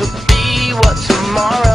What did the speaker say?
to be what tomorrow